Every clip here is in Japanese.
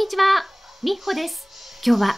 にちは、みほです。今日は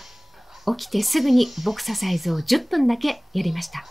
起きてすぐにボクササイズを10分だけやりました。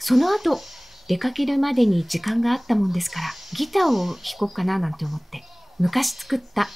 その後、出かけるまでに時間があったもんですから、ギターを弾こうかななんて思って、昔作った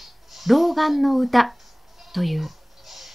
老眼の歌という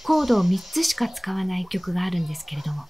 コードを3つしか使わない曲があるんですけれども、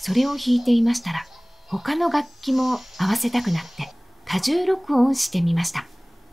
それを弾いていましたら、他の楽器も合わせたくなって、多重録音してみました。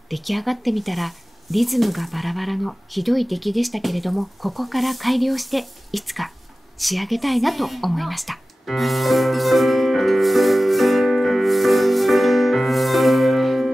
出来上がってみたら、リズムがバラバラのひどい出来でしたけれども、ここから改良して、いつか仕上げたいなと思いました。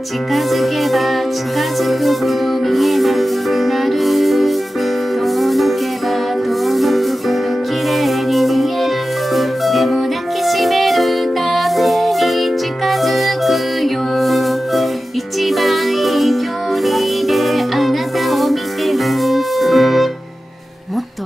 時間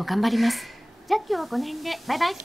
頑張ります。じゃあ今日はこの辺で。バイバイ。